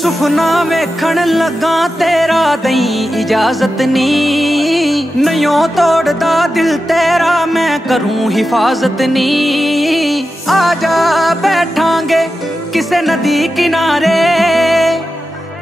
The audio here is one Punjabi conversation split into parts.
ਸੁਫਨਾ ਵੇਖਣ ਲੱਗਾ ਤੇਰਾ ਦਈ ਇਜਾਜ਼ਤ ਨੀ ਨਿਓ ਤੋੜਦਾ ਦਿਲ ਤੇਰਾ, ਮੈਂ ਕਰੂੰ ਹਿਫਾਜ਼ਤ ਨੀ ਆ ਜਾ ਬੈਠਾਂਗੇ ਕਿਸੇ ਨਦੀ ਕਿਨਾਰੇ।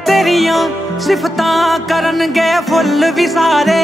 ਤੇਰੀਆਂ ਸਿਫਤਾਂ ਕਰਨਗੇ ਫੁੱਲ ਵੀ ਸਾਰੇ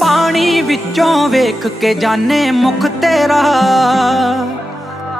ਪਾਣੀ ਵਿੱਚੋਂ ਵੇਖ ਕੇ ਜਾਣੇ ਮੁਖ ਤੇਰਾ।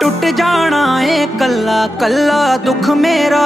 ਟੁੱਟ ਜਾਣਾ ਏ ਕੱਲਾ ਕੱਲਾ ਦੁੱਖ ਮੇਰਾ।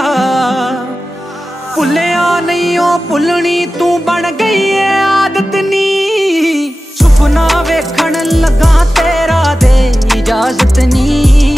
ਭੁੱਲਿਆ ਨਹੀਂ ਉਹ ਭੁੱਲਣੀ ਤੂੰ ਬਣ ਗਈ ਏ ਆਦਤ ਨੀ। ਸੁਪਨਾ ਵੇਖਣ ਲੱਗਾ ਤੇਰਾ ਦੇ ਇਜਾਜ਼ਤ ਨੀ।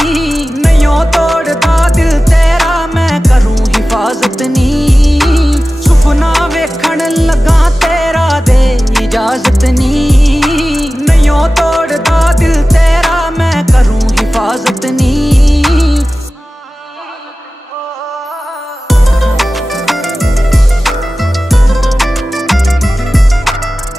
ਨਹੀਂਓ ਤੋੜਦਾ ਦਿਲ ਤੇਰਾ ਮੈਂ ਕਰੂੰ ਹਿਫਾਜ਼ਤ ਨੀ। ਸੁਪਨਾ ਵੇਖਣ ਲੱਗਾ ਤੇਰਾ ਦੇ ਇਜਾਜ਼ਤ ਨੀ। ਨਹੀਂਓ ਤੋੜਦਾ ਦਿਲ ਤੇਰਾ ਹਿਫਾਜ਼ਤ ਨੀ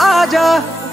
ਆ ਜਾ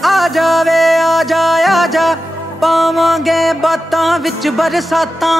ਆ ਜਾਵੇ ਆ ਜਾ ਆ ਜਾ ਪਾਵਾਂਗੇ ਬਾਤਾਂ ਵਿੱਚ ਬਰਸਾਤਾਂ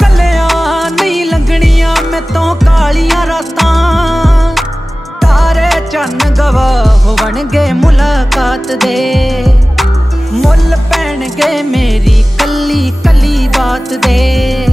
ਕੱਲਿਆਂ ਨਹੀਂ ਲੰਗਣੀਆਂ ਮੈਤੋਂ ਕਾਲੀਆਂ ਰਾਤਾਂ ਮੁਲਾਕਾਤ ਦੇ। ਮੁੱਲ ਪੈਣਗੇ ਮੇਰੀ ਕੱਲੀ ਕੱਲੀ ਬਾਤ ਦੇ।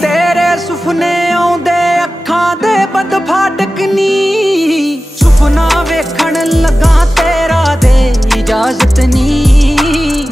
ਤੇਰੇ ਸੁਪਨੇ ਆਉਂਦੇ ਅੱਖਾਂ ਦੇ ਬਦ ਫਾਟਕ ਨੀ ਸੁਪਨਾ ਵੇਖਣ ਲੱਗਾ ਤੇਰਾ ਦੇ ਇਜਾਜ਼ਤ ਨੀ।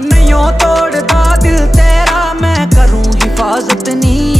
ਨਹੀਂਓ ਤੋੜਦਾ ਦਿਲ ਤੇਰਾ, ਮੈਂ ਕਰੂੰ ਹਿਫਾਜ਼ਤ ਨੀ।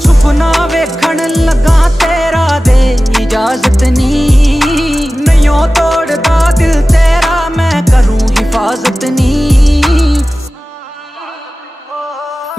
ਸੁਪਨਾ ਵੇਖਣ ਲੱਗਾ ਤੇਰਾ ਦੇ ਇਜਾਜ਼ਤ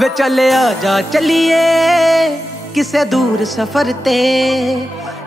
ਵੇ ਚੱਲਿਆ ਜਾ ਚੱਲੀਏ ਕਿਸੇ ਦੂਰ ਸਫ਼ਰ ਤੇ।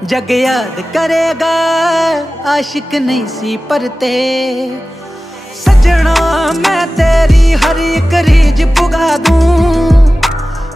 ਜਗ ਯਾਦ ਕਰੇਗਾ, ਆਸ਼ਿਕ ਨਹੀਂ ਸੀ ਪਰਤੇ ਸਜਣਾ, ਮੈਂ ਤੇਰੀ ਹਰ ਇੱਕ ਰੀਜ ਪੁਗਾ ਦੂੰ।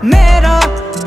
ਮੇਰਾ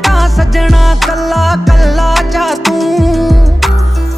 ਤਾਂ ਸਜਣਾ ਕੱਲਾ ਕੱਲਾ ਜਾ ਤੂੰ।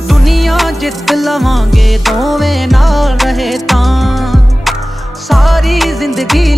ਦੁਨੀਆ ਜਿੱਤ ਲਵਾਂਗੇ ਦੋਵੇਂ ਨਾਲ ਰਹੇ ਤਾਂ। ਸਾਰੀ ਜ਼ਿੰਦਗੀ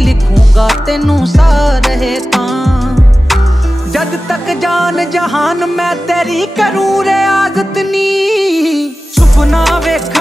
ਲਿਖੂੰਗਾ ਤੈਨੂੰ ਸਾਰੇ ਤਾਂ। ਜਦ ਤੱਕ ਜਾਨ ਜਹਾਨ ਮੈਂ ਤੇਰੀ ਕਰੂੰ ਰਿਆਜ਼ਤ ਨੀ। ਸੁਪਨਾ ਵੇਖ